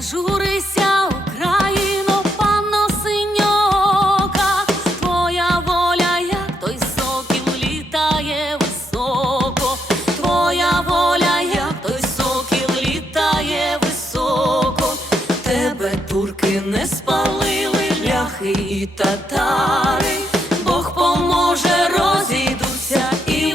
Не журися, Україно, панно синьока, твоя воля, як той сокіл літає високо, твоя воля, як той сокіл літає високо, тебе турки не спалили, ляхи і татари, Бог поможе, розійдуться і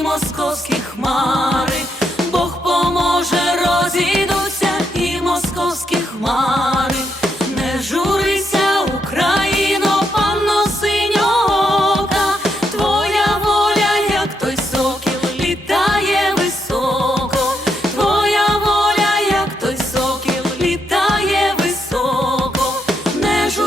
московські хмари.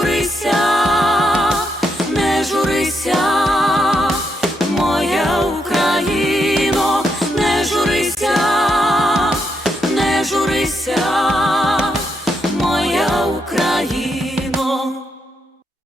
we turista.